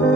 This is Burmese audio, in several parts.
အား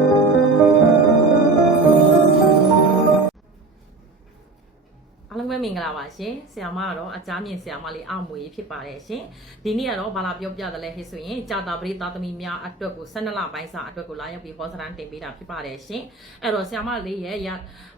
လုံးပဲမင်္ဂလာပါရှင်ဆရာမကတော့အကြမ်းမြင့်ဆရာမလေးအမွေဖြစ်ပါတယ်ရှင်ဒီနေ့ကတော့ဘာလာပြောပြတယ်လဲဟဲ့ဆိုရင်ကြာတာပရိသားသမီးများအတွက်ကို12လပိုင်းစာအတွက်ကိုလာရောက်ပြီးဟောစရန်တင်ပေးတာဖြစ်ပါတယ်ရှင်အဲ့တော့ဆရာမလေးရဲ့ရ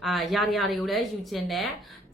အာယာရီယာတွေကိုလည်းယူခြင်းနဲ့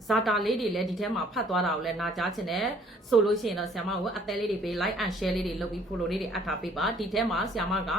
ဇာတာလေးတွေလည်းဒီထဲမှာဖတ်သွားတာကိုလည်းနာကြားခြင်းနဲ့ဆိုလို့ရှိရင်တော့ဆရာမကိုအသေးလေးတွေပေး like and share လေးတွေလုပ်ပြီး follow လေးတွေအပ်ထားပေးပါဒီထဲမှာဆရာမက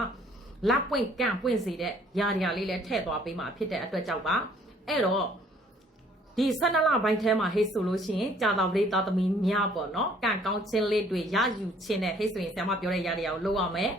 လက်ပွင့်ကန့်ပွင့်စေတဲ့ယာရီယာလေးလည်းထည့်သွားပေးမှာဖြစ်တဲ့အတွက်ကြောင့်ပါအဲ့တော့ဒီ12လပိုင်းထဲမှာဟိတ်ဆိုလို့ရှိရင်ကြာတော်ပရိသတ်သမီးများပေါ့နော်ကံကောင်းခြင်းလေးတွေရယူခြင်းနဲ့ဟိတ်ဆိုရင်ဆရာမပြောတဲ့ຢာတွေကိုလုပ်ရမယ်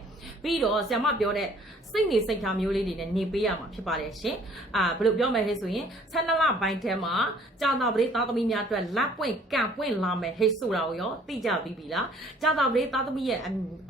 ပြီးတော့ဆရာမပြောတဲ့စိတ်နေစိတ်ထားမျိုးလေးတွေနဲ့နေပေးရမှာဖြစ်ပါတယ်ရှင်အာဘယ်လိုပြောမလဲဟိတ်ဆိုရင်12လပိုင်းထဲမှာကြာတော်ပရိသတ်သမီးများအတွက်လက်ပွင့်ကံပွင့်လာမယ်ဟိတ်ဆိုတာကိုရောသိကြပြီးပြီလားကြာတော်ပရိသတ်သမီးရဲ့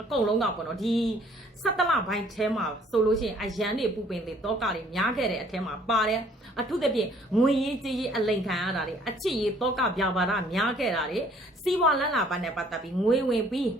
အကုန်လုံးကပေါ့နော်ဒီ17လပိုင်းထဲမှာဆိုလို့ရှိရင်အရန်တွေပူပင်တွေတောကတွေများခဲ့တဲ့အထဲမှာပါတယ်အထူးသဖြင့်ငွေရေးကြေးရေးအလိန်ခံရတာတွေအချစ်ရေးတောကပြပါတာများခဲ့တာတွေစီးပွားလန်းလာပါနဲ့ပတ်သက်ပြီးငွေဝင်ပြီး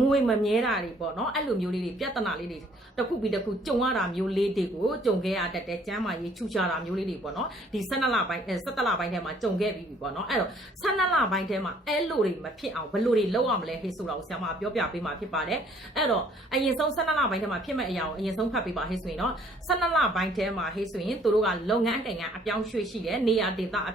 ငွေမမြဲတာတွေပေါ့နော်အဲ့လိုမျိုးလေးတွေပြဿနာလေးတွေတစ်ခုပြီးတစ်ခုကြုံရတာမျိုးလေးတွေကိုကြုံခဲ့ရတတ်တဲ့ကျမ်းမာရေးချူချတာမျိုးလေးတွေပေါ့နော်ဒီ12လပိုင်းအဲ17လပိုင်းထဲမှာကြုံခဲ့ပြီးပြီပေါ့နော်အဲ့တော့12လပိုင်းထဲမှာအဲ့လိုတွေမဖြစ်အောင်ဘယ်လိုတွေလုပ်ရမလဲဟေ့ဆိုတာကိုဆရာမပြောပြပေးမှာဖြစ်ပါတယ်အဲ့တော့အရင်ဆုံး12လပိုင်းထဲမှာဖြစ်မဲ့အရာကိုအရင်ဆုံးဖတ်ပေးပါဟေ့ဆိုရင်တော့12လပိုင်းထဲမှာဟေ့ဆိုရင်သူတို့ကလုပ်ငန်းတိုင်ကအပြောင်းရွှေ့ရှိတယ်နေရာဒေသအ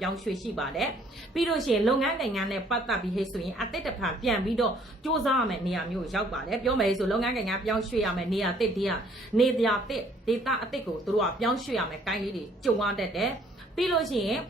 ပြောင်းရွှေ့ရှိပါတယ်ပြီးလို့ရှိရင်လုပ်ငန်းတိုင်ကနဲ့ပတ်သက်ပြီးဟေ့ဆိုရင်အတိတ်တစ်ဖန်ပြန်ပြီးတော့စ조사ရမယ်နေရာမျိုးရောက်ပါတယ်ပြောမယ်ဆိုလုပ်ငန်းတိုင်ကပြောင်းရွှေ့ရမယ်နေရာတစ်တည်းကနေရာတစ်ဒေသအတိတ်ကိုသူတို့ကပြောင်းရွှေ့ရမယ်ကိုင်းလေးတွေကြုံရတတ်တယ်ပြီးလို့ရှိရင်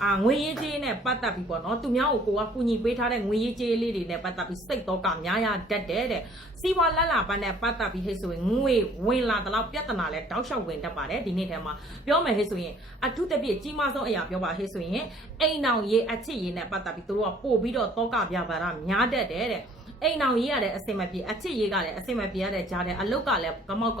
အာငွေရေးကြေးနဲ့ပတ်သက်ပြီးပေါ့နော်သူများကိုကိုကကူညီပေးထားတဲ့ငွေရေးကြေးလေးတွေနဲ့ပတ်သက်ပြီးစိတ်တော့ကများရတတ်တယ်တဲ့စီးပွားလက်လာပန်းနဲ့ပတ်သက်ပြီးဟဲ့ဆိုရင်ငွေဝင်လာတော့ပြဿနာလဲတောက်လျှောက်ဝင်တတ်ပါတယ်ဒီနေ့ထဲမှာပြောမယ်ဟဲ့ဆိုရင်အထူးသဖြင့်ကြီးမားဆုံးအရာပြောပါဟဲ့ဆိုရင်အိမ်အောင်ရေးအချစ်ရေးနဲ့ပတ်သက်ပြီးသူတို့ကပို့ပြီးတော့တောကပြပါတာများတတ်တယ်တဲ့အိမ်အောင်ရေးရတဲ့အစင်မပြေအချစ်ရေးကလည်းအစင်မပြေရတဲ့ကြားတဲ့အလုတ်ကလည်းကမောက်က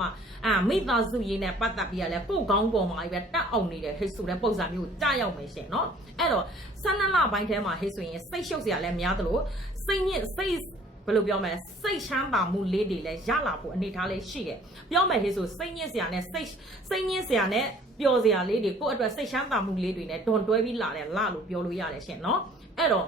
မအာမိသားစုရေးနဲ့ပတ်သက်ပြီးရလဲကို့ကောင်းပေါ်မှာပဲတက်အောင်နေတဲ့ဟိတ်ဆိုတဲ့ပုံစံမျိုးကြားရောက်မယ်ရှင်နော်အဲ့တော့12လပိုင်းထဲမှာဟိတ်ဆိုရင်စိတ်ရှုပ်စရာလည်းများသလိုစိတ်ညစ်စိတ်ဘယ်လိုပြောမလဲစိတ်ချမ်းသာမှုလေးတွေလည်းရလာဖို့အနေထားလေးရှိတယ်ပြောမယ်ဟေးဆိုစိတ်ညစ်စရာနဲ့စိတ်စိတ်ညစ်စရာနဲ့ပျော်စရာလေးတွေကိုယ့်အတွက်စိတ်ချမ်းသာမှုလေးတွေနဲ့ဒွန်တွဲပြီးလာတယ်လာလို့ပြောလို့ရတယ်ရှင်နော်အဲ့တော့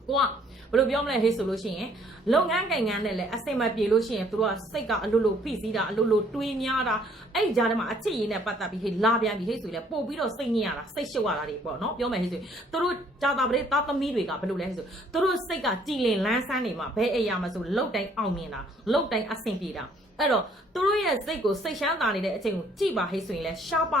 ကိုက ဘယ်လိုပြောမလဲဟေးဆိုလို့ရှိရင်လုပ်ငန်းကင်ငန်းနဲ့လည်းအစင်မပြေလို့ရှိရင်သူတို့ကစိတ်ကအလိုလိုဖိစီးတာအလိုလိုတွေးများတာအဲ့ဒီကြားထဲမှာအချစ်ရည်နဲ့ပတ်သက်ပြီးဟေးလာပြန်ပြီးဟေးဆိုရင်ပို့ပြီးတော့စိတ်ညစ်ရတာစိတ်ရှုပ်ရတာတွေပေါ့နော်ပြောမယ်ဟေးဆိုသူတို့ကြာတာပရိသားသမီးတွေကဘယ်လိုလဲဟေးဆိုသူတို့စိတ်ကကြည်လင်လန်းဆန်းနေမှာဘယ်အရာမှဆိုလုတ်တိုင်းအောင်မြင်တာလုတ်တိုင်းအဆင်ပြေတာ အဲ့တော့သူတို့ရဲ့စိတ်ကိုစိတ်ရှမ်းသာနေတဲ့အချိန်ကိုကြည့်ပါဟေးဆိုရင်လဲရှားပါ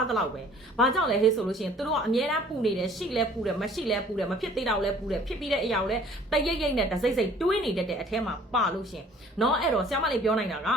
တလောက်ပဲ။ဘာကြောင့်လဲဟေးဆိုလို့ရှိရင်သူတို့ကအမြဲတမ်းပူနေတယ်ရှိလဲပူတယ်မရှိလဲပူတယ်မဖြစ်သေးတော့လဲပူတယ်ဖြစ်ပြီးတဲ့အရာကိုလဲတရိပ်ရိပ်နဲ့တစိမ့်စိမ့်တွေးနေတတ်တဲ့အထဲမှာပါလို့ရှင်။နော်အဲ့တော့ဆရာမလေးပြောနိုင်တာက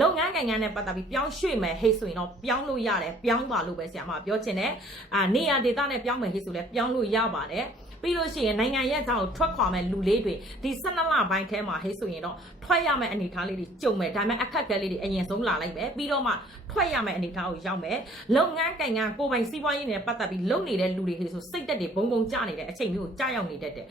လုပ်ငန်းကင်ငန်းနဲ့ပတ်သက်ပြီးပြောင်းရွှေ့မယ်ဟေးဆိုရင်တော့ပြောင်းလို့ရတယ်ပြောင်းပါလို့ပဲဆရာမပြောချင်တယ်။အာနေရာဒေသနဲ့ပြောင်းမယ်ဟေးဆိုလဲပြောင်းလို့ရပါတယ်။ ပြီးလို့ရှိရင်နိုင်ငံရဲ့အကြောင်းကိုထွက်ခွာမဲ့လူလေးတွေဒီ12လပိုင်းထဲမှာဟဲ့ဆိုရင်တော့ထွက်ရမယ့်အနေအထားလေးတွေကြုံမယ်ဒါပေမဲ့အခက်အခဲလေးတွေအရင်ဆုံးလာလိုက်မယ်ပြီးတော့မှထွက်ရမယ့်အနေအထားကိုရောက်မယ်လုပ်ငန်းကင်ငန်းကိုပိုင်စီးပွားရေးနဲ့ပတ်သက်ပြီးလုပ်နေတဲ့လူတွေဟဲ့ဆိုစိတ်တက်တွေဘုံဘုံကြနေတဲ့အချိန်မျိုးကိုကြားရောက်နေတတ်တယ်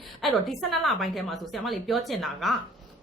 အဲ့တော့ဒီ12လပိုင်းထဲမှာဆိုဆရာမလေးပြောချင်တာက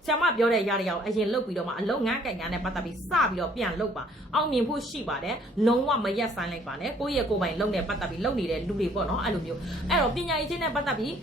ဆရာမပြောတဲ့ຢာတရားကိုအရင်လုတ်ပြီးတော့မှအလုံငန်းကင်ကန်းနဲ့ပတ်သက်ပြီးစပြီးတော့ပြန်လုတ်ပါအောင်မြင်ဖို့ရှိပါတယ်လုံးဝမရက်ဆိုင်လိုက်ပါနဲ့ကိုယ့်ရဲ့ကိုယ်ပိုင်လုံနဲ့ပတ်သက်ပြီးလုံနေတဲ့လူတွေပေါ့နော်အဲ့လိုမျိုးအဲ့တော့ပညာရေးချင်းနဲ့ပတ်သက်ပြီး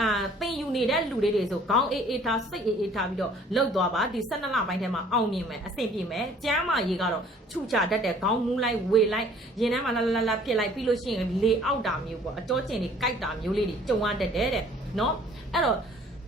အာသင်ယူနေတဲ့လူတွေတွေဆိုခေါင်းအေးအေးထားစိတ်အေးအေးထားပြီးတော့လုတ်သွားပါဒီ12လပိုင်းထဲမှာအောင်မြင်မယ်အဆင်ပြေမယ်ကျမ်းမာရေးကတော့ခြုချတတ်တဲ့ခေါင်းမူးလိုက်ဝေလိုက်ရင်ထဲမှာလာလာလာပြစ်လိုက်ပြီးလို့ရှိရင်လေအောက်တာမျိုးပေါ့အတော်ကျင်တွေကြိုက်တာမျိုးလေးတွေကြုံရတတ်တယ်တဲ့နော်အဲ့တော့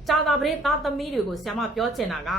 ကြာတာပရိသားသမီးတွေကိုဆရာမပြောချင်တာက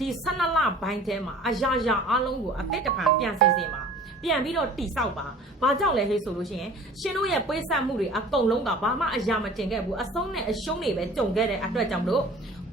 ဒီ12လပိုင်းထဲမှာအရာရာအလုံးကိုအသက်တဖန်ပြန်စီစဉ်ပါပြန်ပြီးတော့တိဆောက်ပါ။ဘာကြောင့်လဲဟေးဆိုလို့ရှိရင်ရှင်တို့ရဲ့ပွေးဆက်မှုတွေအကုန်လုံးကဘာမှအရာမတင်ခဲ့ဘူး။အဆုံးနဲ့အရှုံးတွေပဲကြုံခဲ့တဲ့အတွက်ကြောင့်မလို့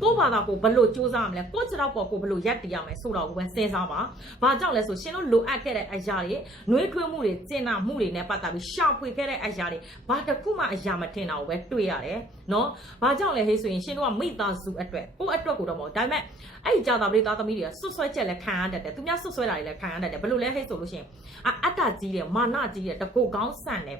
ကိုယ့်ဘာသာကိုဘလို့စူးစမ်းရမလဲကိုယ့်ခြေထောက်ပေါ်ကိုဘလို့ရက်တည်ရမလဲဆိုတော့ကိုပဲစဉ်းစားပါ။ဘာကြောင့်လဲဆိုရှင်တို့လိုအပ်ခဲ့တဲ့အရာတွေနှွေးထွေးမှုတွေကျင်နာမှုတွေနဲ့ပတ်သက်ပြီးရှာဖွေခဲ့တဲ့အရာတွေဘာတစ်ခုမှအရာမတင်တာကိုပဲတွေ့ရတယ်။နော်။ဘာကြောင့်လဲဟေးဆိုရင်ရှင်တို့ကမိသားစုအတွက်ကိုယ့်အတွက်ကိုတော့မဟုတ်ဒါပေမဲ့အဲ့ဒီကြာတာပရိသားသမီးတွေကဆွဆွဲချက်လည်းခံရတတ်တယ်။သူများဆွဆွဲတာတွေလည်းခံရတတ်တယ်။ဘလို့လဲဟေးဆိုလို့ရှိရင်အအတ္တကြီးတယ်မာနကြီးတယ်တကုတ်ကောင်းဆန်တယ်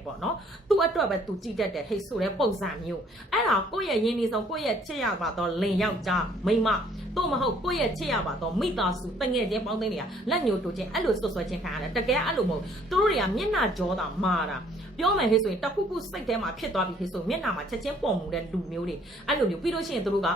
ပေါ့နော်။သူ့အတွက်ပဲသူကြည့်တတ်တယ်ဟေးဆိုတဲ့ပုံစံမျိုး။အဲ့ဒါကိုယ့်ရဲ့ရင်းနှီးဆုံးကိုယ့်ရဲ့ချစ်ရပါတော့လင်ရောက်ယောက်ျားမိန်းမတို့မဟုတ်ကိုယ့်ရဲ့ချစ်ရပါတော့မိသားစုတငယ်ချင်းပေါင်းသိနေတာလက်ညှိုးတိုးချင်းအဲ့လိုဆွဆွဲချင်းခံရတယ်တကယ်အဲ့လိုမဟုတ်သူတို့တွေကမျက်နှာကြောတာမာတာပြောမယ်ဟဲ့ဆိုရင်တခုခုစိတ်ထဲမှာဖြစ်သွားပြီဟဲ့ဆိုမျက်နှာမှာချက်ချင်းပေါ်မှုတဲ့လူမျိုးတွေအဲ့လိုမျိုးပြီးလို့ရှိရင်သူတို့က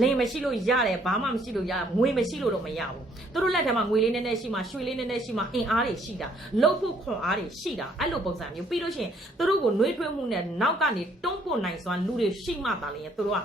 လင်မရှိလို့ရတယ်ဘာမှမရှိလို့ရငွေမရှိလို့တော့မရဘူးသူတို့လက်ထဲမှာငွေလေးနည်းနည်းရှိမှရွှေလေးနည်းနည်းရှိမှအင်အားတွေရှိတာလှုပ်ဖို့ခွန်အားတွေရှိတာအဲ့လိုပုံစံမျိုးပြီးလို့ရှိရင်သူတို့ကိုနှွေးထွေးမှုနဲ့နောက်ကနေတွန်းပို့နိုင်စွာလူတွေရှိမှသာလျှင်သူတို့က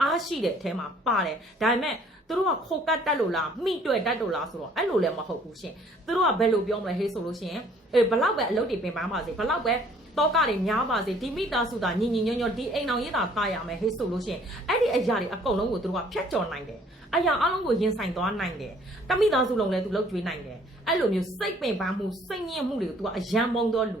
အားရှိတဲ့အထဲမှာပါတယ်ဒါပေမဲ့သူတို့ကခိုကတ်တက်လို့လားမိတွေ့တက်လို့လားဆိုတော့အဲ့လိုလည်းမဟုတ်ဘူးရှင်သူတို့ကဘယ်လိုပြောမလဲဟေးဆိုလို့ရှိရင်အေးဘလောက်ပဲအလုပ်တွေပင်ပန်းပါစေဘလောက်ပဲ တောကတွေများပါစေဒီမိသားစုသာညီညီညွတ်ညွတ်ဒီအိမ်အောင်ရေးတာတာရမယ်ဟေးဆိုလို့ရှိရင်အဲ့ဒီအရာတွေအကုန်လုံးကိုသူတို့ကဖျက်ကျော်နိုင်တယ်အရာအလုံးကိုရင်ဆိုင်သွားနိုင်တယ်တမိသားစုလုံးလည်းသူလှုပ်ကြွေးနိုင်တယ်အဲ့လိုမျိုးစိတ်ပင်ပန်းမှုစိတ်ညစ်မှုတွေကိုသူကအယံမုံတော့လူ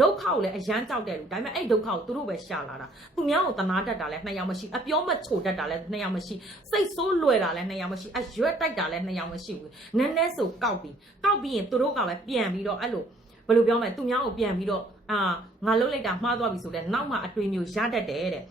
ဒုက္ခကိုလည်းအယံကြောက်တဲ့လူဒါပေမဲ့အဲ့ဒုက္ခကိုသူတို့ပဲရှာလာတာသူများကိုတနာတတ်တာလည်းနှစ်ယောက်မရှိအပြောမချိုတတ်တာလည်းနှစ်ယောက်မရှိစိတ်ဆိုးလွယ်တာလည်းနှစ်ယောက်မရှိအရွက်တိုက်တာလည်းနှစ်ယောက်မရှိဘူးနည်းနည်းဆိုကောက်ပြီးကောက်ပြီးရင်သူတို့ကပဲပြန်ပြီးတော့အဲ့လို ဘယ်လိုပြောမလဲသူများကိုပြန်ပြီးတော့အာငါလှုပ်လိုက်တာမှားသွားပြီဆိုတော့နောက်မှအတွေ့မျိုးရတတ်တယ်တဲ့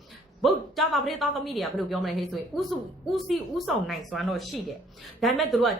ဘုတ်ကြာတာပရိသသမီးတွေကဘယ်လိုပြောမလဲဟဲ့ဆိုရင်ဥစုဥစီဥဆောင်နိုင်စွမ်းတော့ရှိတယ်ဒါပေမဲ့သူတို့က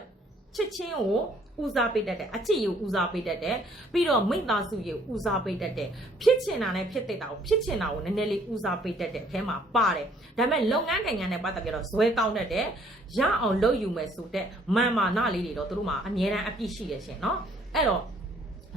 ချစ်ချင်းကိုဦးစားပေးတတ်တယ်အချစ်ကိုဦးစားပေးတတ်တယ်ပြီးတော့မိသားစုကိုဦးစားပေးတတ်တယ်ဖြစ်ချင်တာနဲ့ဖြစ်တဲ့တာကိုဖြစ်ချင်တာကိုနည်းနည်းလေးဦးစားပေးတတ်တဲ့အထဲမှာပါတယ်ဒါပေမဲ့လုပ်ငန်းနိုင်ငံနဲ့ပတ်သက်ပြီးတော့ဇွဲကောင်းတတ်တယ်ရအောင်လုပ်ယူမယ်ဆိုတဲ့မာမာနလေးတွေတော့သူတို့မှာအမြဲတမ်းအပြည့်ရှိတယ်ရှင်เนาะအဲ့တော့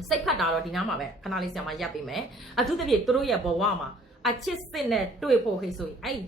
စိတ်ဖတ်တာတော့ဒီနားမှာပဲခဏလေးဆရာမရပ်ပေးမယ်အထူးသဖြင့်သူတို့ရဲ့ဘဝမှာအချစ်စစ်နဲ့တွေ့ဖို့ဟိဆိုရင်အဲ့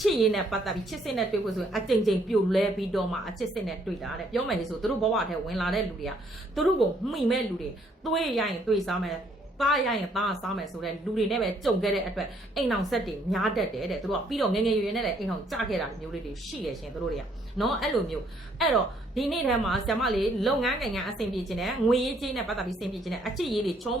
ချစ်ရင်နဲ့ပတ်သက်ပြီးချစ်စစ်နဲ့တွေ့ဖို့ဆိုရင်အကြိမ်ကြိမ်ပြုတ်လဲပြီးတော့မှအချစ်စစ်နဲ့တွေ့တာတဲ့ပြောမယ်လေဆိုသူတို့ဘဝထဲဝင်လာတဲ့လူတွေကသူတို့ကိုမှီမဲ့လူတွေတွေးရရင်တွေးစားမယ် သားရရင်သားစားမယ်ဆိုတဲ့လူတွေနဲ့ပဲကြုံခဲ့တဲ့အတွက်အိမ်အောင်ဆက်တွေများတတ်တယ်တဲ့သူတို့ကပြီးတော့ငငယ်ရွယ်ရွယ်နဲ့လည်းအိမ်အောင်ကြခဲ့တာမျိုးလေးတွေရှိရရှင်သူတို့တွေကနော်အဲ့လိုမျိုးအဲ့တော့ဒီနေ့ထဲမှာဆရာမလေးလုပ်ငန်းကိန်းကအဆင်ပြေခြင်းနဲ့ငွေရေးကြေးနဲ့ပတ်သက်ပြီးဆင်ပြေခြင်းနဲ့အချစ်ရေးတွေချုံး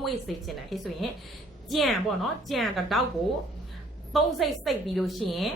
မွေးစေခြင်းနဲ့ဟဲ့ဆိုရင်ကြံပေါ့နော်ကြံတစ်တောက်ကိုသုံးစိတ်စိတ်ပြီးလို့ရှိရင်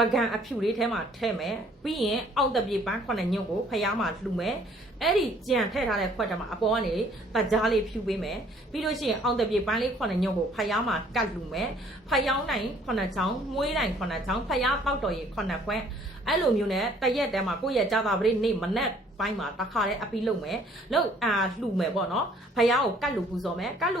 ပကံအဖြူလေးထဲမှာထည့်မယ်ပြီးရင်အောက်တပြေပန်းခုနှစ်ညွန့်ကိုဖျားမှာလှူမယ်အဲ့ဒီကြံထည့်ထားတဲ့ခွက်ထဲမှာအပေါ်ကနေတကြားလေးဖြူပေးမယ်ပြီးလို့ရှိရင်အောက်တပြေပန်းလေးခုနှစ်ညွန့်ကိုဖျားမှာကတ်လှူမယ်ဖျောင်းနိုင်ခုနှစ်ချောင်းမွေးနိုင်ခုနှစ်ချောင်းဖျားတောက်တော်ရေခုနှစ်ခွက်အဲ့လိုမျိုးနဲ့တရက်တည်းမှာကိုယ့်ရဲ့ကြာတာပရိနေ့မနဲ့ပိုင်းမှာတစ်ခါတည်းအပီးလုပ်မယ်လုပ်အာလှူမယ်ပေါ့နော်ဖျားကိုကတ်လူပူဇော်မယ်ကတ်လူ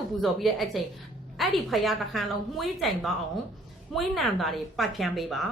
ပူဇော်ပြီးတဲ့အချိန်အဲ့ဒီဖျားတစ်ခါလုံးမှုေးကြိုင်သွားအောင်မှုေးနံတာတွေပတ်ဖြန်းပေးပါ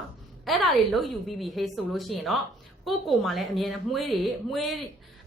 အဲ့ဒါတွေလုတ်ယူပြီးပြီဟေးဆိုလို့ရှိရင်တော့ကိုကိုမှလည်းအမြဲတမ်းမှုေးတွေမှုေး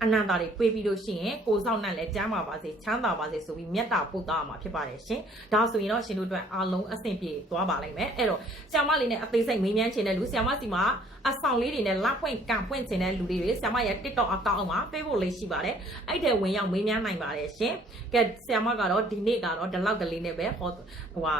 အနန္တာတွေပေးပြီးလို့ရှိရင်ကိုစောင့်နဲ့လည်းကျမ်းပါပါစေချမ်းသာပါစေဆိုပြီးမြတ်တာပို့သားမှာဖြစ်ပါတယ်ရှင်ဒါဆိုရင်တော့ရှင်တို့အတွက်အားလုံးအဆင်ပြေသွားပါလိမ့်မယ်အဲ့တော့ဆ iam မလေးနဲ့အသေးစိတ်မေးမြန်းချင်တဲ့လူဆ iam မစီမှာအဆောင်လေးတွေနဲ့လက်ဖွင့်ကန်ဖွင့်ချင်တဲ့လူတွေဆ iam မရဲ့ TikTok အကောင့်မှာ Facebook လေးရှိပါတယ်အဲ့တဲ့ဝင်ရောက်မေးမြန်းနိုင်ပါတယ်ရှင်ကဲဆ iam မကတော့ဒီနေ့ကတော့ဒီလောက်ကလေးနဲ့ပဲဟိုဟိုဟာ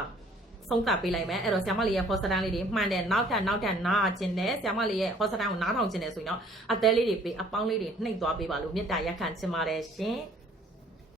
ဆုံးသတ်ပေးလိုက်မယ်အဲ့တော့ဆ iam မလေးရဲ့ host တန်းလေးတွေမှန်တယ်နောက်ထပ်နောက်ထပ်နားခြင်းတယ်ဆ iam မလေးရဲ့ host တန်းကိုနားထောင်ခြင်းတယ်ဆိုရင်တော့အသေးလေးတွေပေးအပေါင်းလေးတွေနှိပ်သွားပေးပါလို့မေတ္တာရက်ခံချင်ပါတယ်ရှင်